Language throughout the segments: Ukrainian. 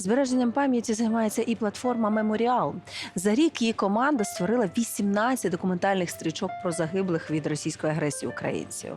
Збереженням пам'яті займається і платформа Меморіал. За рік її команда створила 18 документальних стрічок про загиблих від російської агресії українців.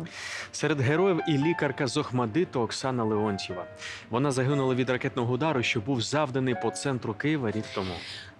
Серед героїв і лікарка з Охмадиту Оксана Леонтьєва. Вона загинула від ракетного удару, що був завданий по центру Києва рік тому.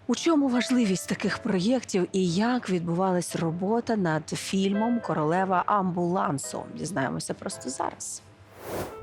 У чому важливість таких проєктів і як відбувалась робота над фільмом Королева амбулансу? Дізнаємося просто зараз. –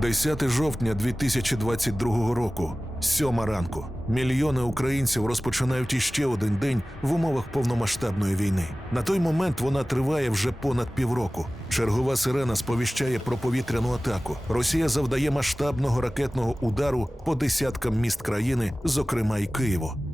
10 жовтня 2022 року, сьома ранку. Мільйони українців розпочинають іще один день в умовах повномасштабної війни. На той момент вона триває вже понад півроку. Чергова сирена сповіщає про повітряну атаку. Росія завдає масштабного ракетного удару по десяткам міст країни, зокрема й Києву.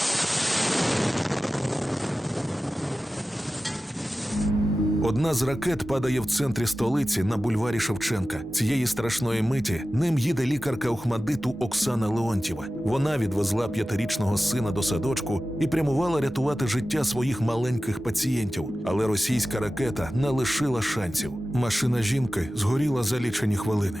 Одна з ракет падає в центрі столиці на бульварі Шевченка. Цієї страшної миті ним їде лікарка Охмадиту Оксана Леонтьєва. Вона відвезла п'ятирічного сина до садочку і прямувала рятувати життя своїх маленьких пацієнтів. Але російська ракета не лишила шансів. Машина жінки згоріла за лічені хвилини.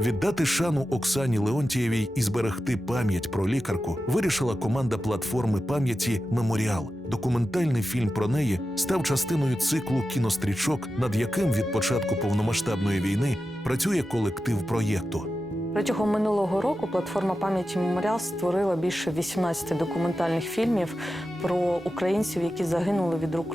Віддати шану Оксані Леонтієвій і зберегти пам'ять про лікарку вирішила команда платформи пам'яті Меморіал. Документальний фільм про неї став частиною циклу кінострічок, над яким від початку повномасштабної війни працює колектив проєкту. Протягом минулого року платформа пам'яті Меморіал створила більше 18 документальних фільмів про українців, які загинули від рук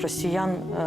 росіян е,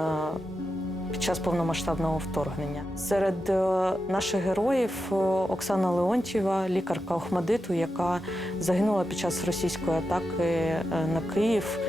під час повномасштабного вторгнення. Серед е, наших героїв е, Оксана Леонтьєва, лікарка Охмадиту, яка загинула під час російської атаки на Київ.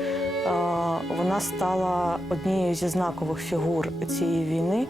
Вона стала однією зі знакових фігур цієї війни,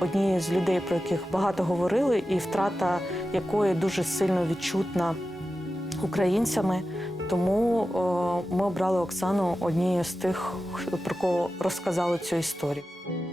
однією з людей, про яких багато говорили, і втрата якої дуже сильно відчутна українцями. Тому ми обрали Оксану однією з тих, про кого розказали цю історію.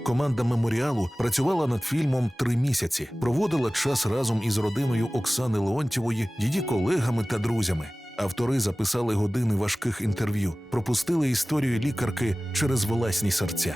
Команда меморіалу працювала над фільмом три місяці, проводила час разом із родиною Оксани Леонтьєвої, її колегами та друзями. Автори записали години важких інтерв'ю, пропустили історію лікарки через власні серця.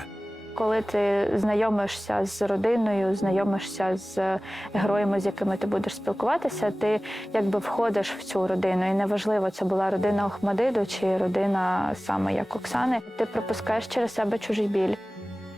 Коли ти знайомишся з родиною, знайомишся з героями, з якими ти будеш спілкуватися, ти якби входиш в цю родину. І неважливо, це була родина Охмадиду чи родина саме як Оксани. Ти пропускаєш через себе чужий біль.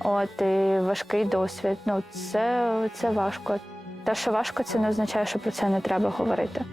От і важкий досвід. Ну це, це важко. Те, що важко, це не означає, що про це не треба говорити.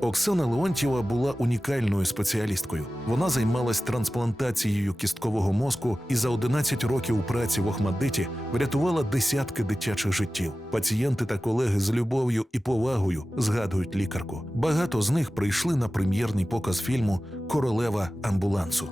Оксана Леонтьєва була унікальною спеціалісткою. Вона займалась трансплантацією кісткового мозку і за 11 років праці в Охмадиті врятувала десятки дитячих життів. Пацієнти та колеги з любов'ю і повагою згадують лікарку. Багато з них прийшли на прем'єрний показ фільму Королева амбулансу.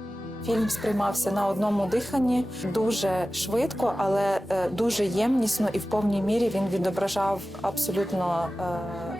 Фільм сприймався на одному диханні дуже швидко, але е, дуже ємнісно і в повній мірі він відображав абсолютно е,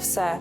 все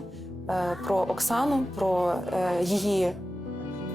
про Оксану, про е, її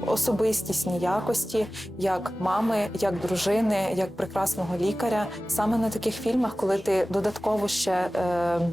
особистісні якості, як мами, як дружини, як прекрасного лікаря. Саме на таких фільмах, коли ти додатково ще е,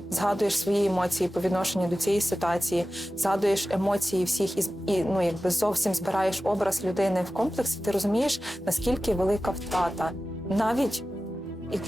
згадуєш свої емоції по відношенню до цієї ситуації, згадуєш емоції всіх і, і ну якби зовсім збираєш образ людини в комплексі, ти розумієш, наскільки велика втрата, навіть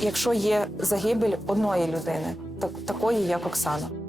якщо є загибель одної людини, так, такої як Оксана.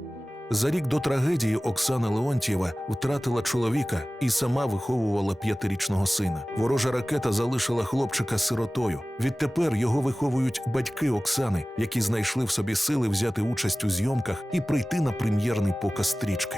За рік до трагедії Оксана Леонтьєва втратила чоловіка і сама виховувала п'ятирічного сина. Ворожа ракета залишила хлопчика сиротою. Відтепер його виховують батьки Оксани, які знайшли в собі сили взяти участь у зйомках і прийти на прем'єрний показ стрічки.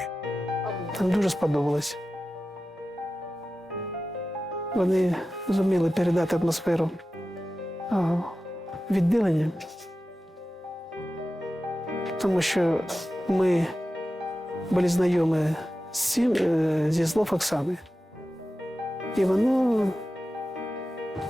Нам дуже сподобалось. Вони зуміли передати атмосферу відділення, тому що ми були знайомі з цим, е, зі слов Оксани. І воно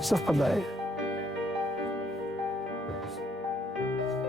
совпадає.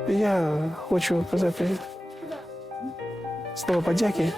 Я хочу казати слово подяки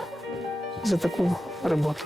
за таку роботу.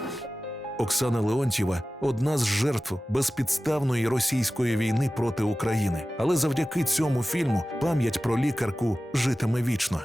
Оксана Леонтьєва одна з жертв безпідставної російської війни проти України. Але завдяки цьому фільму пам'ять про лікарку житиме вічно.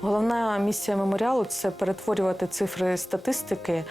Головна місія меморіалу це перетворювати цифри статистики е,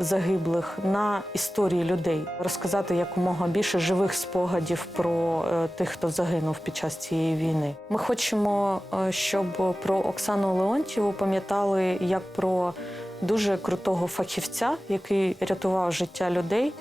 загиблих на історії людей, розказати якомога більше живих спогадів про е, тих, хто загинув під час цієї війни. Ми хочемо, е, щоб про Оксану Леонтьєву пам'ятали як про дуже крутого фахівця, який рятував життя людей.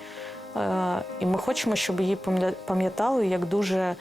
І ми хочемо, щоб її пам'я- пам'ятали як дуже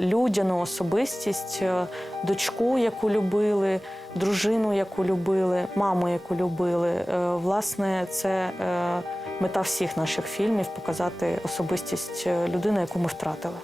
людяну особистість, е, дочку, яку любили, дружину, яку любили, маму, яку любили. Е, Власне, це е, мета всіх наших фільмів показати особистість е, людини, яку ми втратили.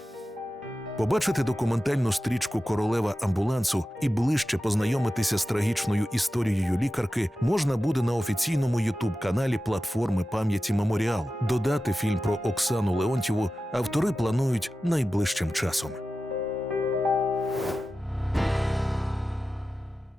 Побачити документальну стрічку Королева амбулансу і ближче познайомитися з трагічною історією лікарки можна буде на офіційному ютуб-каналі платформи пам'яті Меморіал. Додати фільм про Оксану Леонтьєву автори планують найближчим часом.